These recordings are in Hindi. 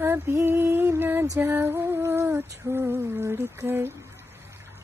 अभी न जाओ छोड़ कर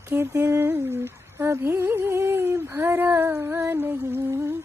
के दिल अभी भरा नहीं।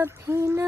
अभी न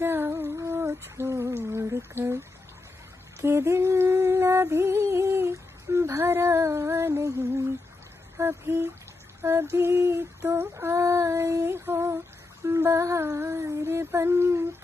जाओ छोड़ कर के दिल अभी भरा नहीं। अभी अभी तो आए हो, बाहर बन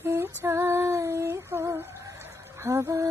के जाए हो। हवा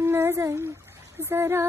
नज़र जरा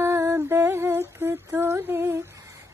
बहक तो ले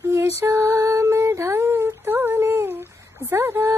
ये शाम ढल तो ले जरा।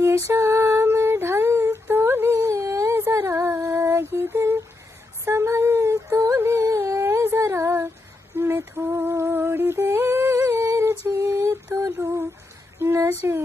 ये शाम ढल तो ले जरा ये दिल संभल तो ले जरा मैं थोड़ी देर जी तो लूँ, नशे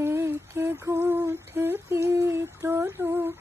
के घूट पी तो लूँ।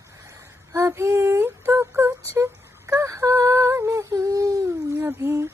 अभी तो कुछ कहा नहीं अभी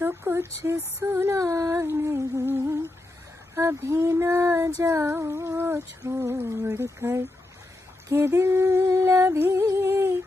तो कुछ सुना नहीं। अभी ना जाओ छोड़ कर के दिल अभी